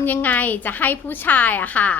ำยังไงจะให้ผู้ชายอะค่ะ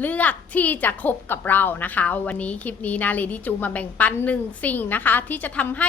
เลือกที่จะคบกับเรานะคะ วันนี้คลิปนี้นะเลดี้จูมาแบ่งปันหนึ่งสิ่งนะคะ ที่จะทำให้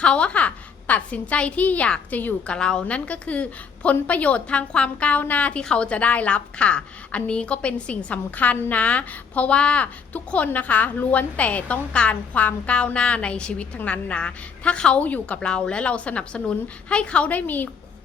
เขาอะค่ะตัดสินใจที่อยากจะอยู่กับเรา นั่นก็คือผลประโยชน์ทางความก้าวหน้าที่เขาจะได้รับค่ะ อันนี้ก็เป็นสิ่งสำคัญนะ เพราะว่าทุกคนนะคะล้วนแต่ต้องการความก้าวหน้าในชีวิตทั้งนั้นนะ ถ้าเขาอยู่กับเราและเราสนับสนุนให้เขาได้มี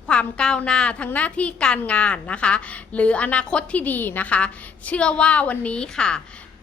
ความก้าวหน้าทั้งหน้าที่การงานนะคะ หรืออนาคตที่ดีนะคะ เชื่อว่าวันนี้ค่ะ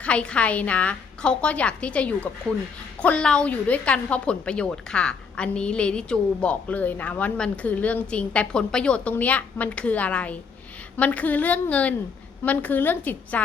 ใครๆนะเขาก็อยากที่จะอยู่กับคุณ คนเราอยู่ด้วยกันเพราะผลประโยชน์ค่ะ อันนี้เลดี้จูบอกเลยนะว่ามันคือเรื่องจริง แต่ผลประโยชน์ตรงเนี้ยมันคืออะไร มันคือเรื่องเงิน มันคือเรื่องจิตใจ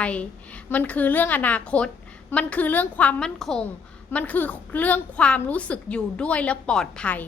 มันคือเรื่องอนาคต มันคือเรื่องความมั่นคง มันคือเรื่องความรู้สึกอยู่ด้วยและปลอดภัย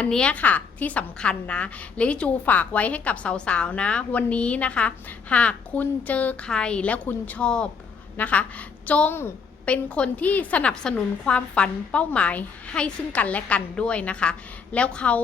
อันนี้ค่ะที่สำคัญนะเลดี้จูฝากไว้ให้กับสาวๆนะ วันนี้นะคะ หากคุณเจอใครและคุณชอบนะคะ จงเป็นคนที่สนับสนุนความฝันเป้าหมายให้ซึ่งกันและกันด้วยนะคะ แล้วเขา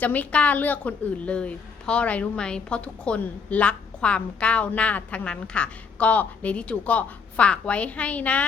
จะไม่กล้าเลือกคนอื่นเลย เพราะอะไรรู้ไหม เพราะทุกคนรักความก้าวหน้าทั้งนั้นค่ะ ก็เลดี้จูก็ฝากไว้ให้นะ